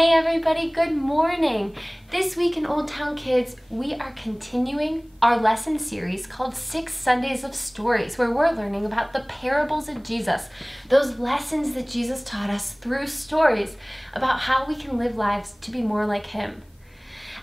everybody, good morning. This week in Old Town Kids, we are continuing our lesson series called Six Sundays of Stories, where we're learning about the parables of Jesus, those lessons that Jesus taught us through stories about how we can live lives to be more like Him.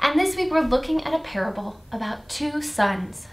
And this week we're looking at a parable about two sons.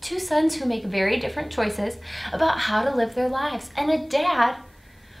Two sons who make very different choices about how to live their lives, and a dad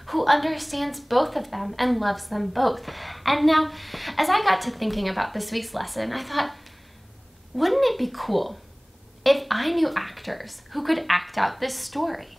who understands both of them and loves them both. And now, as I got to thinking about this week's lesson, I thought, wouldn't it be cool if I knew actors who could act out this story?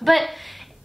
But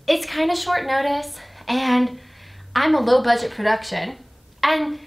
it's kind of short notice, and I'm a low budget production, and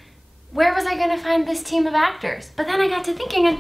where was I going to find this team of actors? But then I got to thinking, and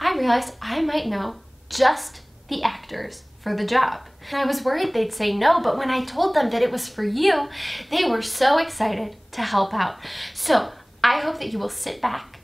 I realized I might know just the actors for the job. And I was worried they'd say no, but when I told them that it was for you, they were so excited to help out. So I hope that you will sit back,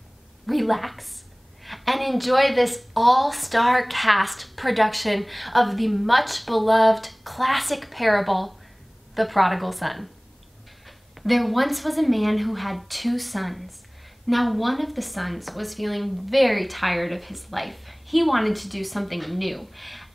relax, and enjoy this all-star cast production of the much beloved classic parable, The Prodigal Son. There once was a man who had two sons. Now one of the sons was feeling very tired of his life. He wanted to do something new,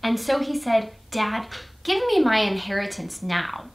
and so he said, Dad, give me my inheritance now.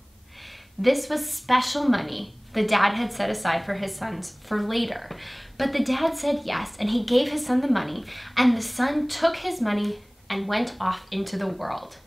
This was special money the dad had set aside for his sons for later. But the dad said yes, and he gave his son the money, and the son took his money and went off into the world.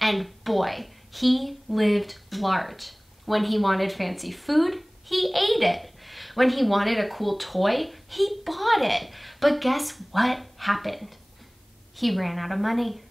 And boy, he lived large. When he wanted fancy food, he ate it. When he wanted a cool toy, he bought it. But guess what happened? He ran out of money.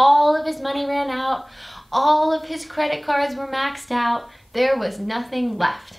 All of his money ran out. All of his credit cards were maxed out. There was nothing left.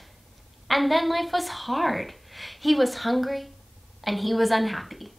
And then life was hard. He was hungry and he was unhappy.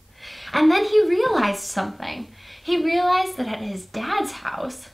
And then he realized something. He realized that at his dad's house,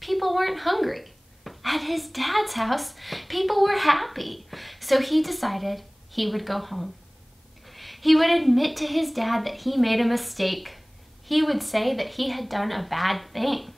people weren't hungry. At his dad's house, people were happy. So he decided he would go home. He would admit to his dad that he made a mistake he would say that he had done a bad thing.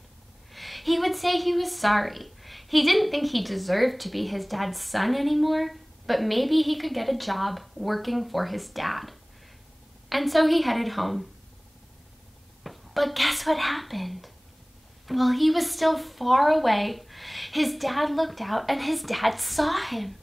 He would say he was sorry. He didn't think he deserved to be his dad's son anymore, but maybe he could get a job working for his dad. And so he headed home. But guess what happened? While he was still far away, his dad looked out and his dad saw him.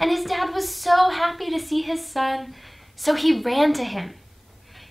And his dad was so happy to see his son, so he ran to him.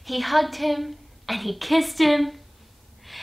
He hugged him and he kissed him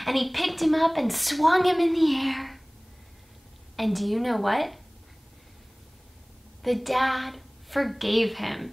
and he picked him up and swung him in the air. And do you know what? The dad forgave him.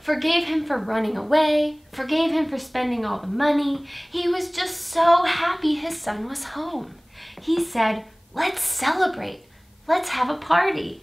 Forgave him for running away, forgave him for spending all the money. He was just so happy his son was home. He said, let's celebrate. Let's have a party.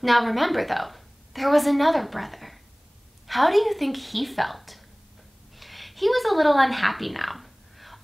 Now remember though, there was another brother. How do you think he felt? He was a little unhappy now.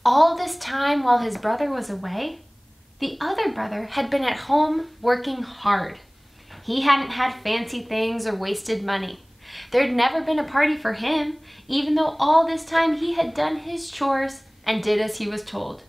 All this time while his brother was away, the other brother had been at home working hard. He hadn't had fancy things or wasted money. There'd never been a party for him, even though all this time he had done his chores and did as he was told.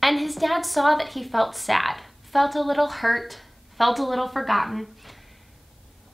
And his dad saw that he felt sad, felt a little hurt, felt a little forgotten.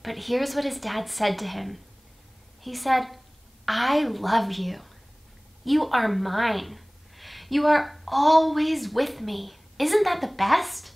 But here's what his dad said to him. He said, I love you. You are mine. You are always with me. Isn't that the best?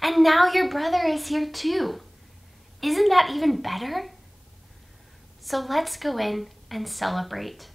And now your brother is here too. Isn't that even better? So let's go in and celebrate.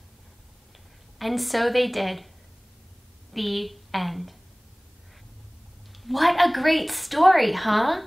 And so they did. The end. What a great story, huh?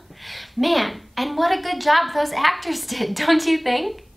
Man, and what a good job those actors did, don't you think?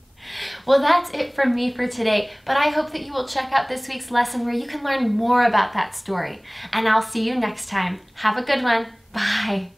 Well, that's it from me for today, but I hope that you will check out this week's lesson where you can learn more about that story. And I'll see you next time. Have a good one. Bye.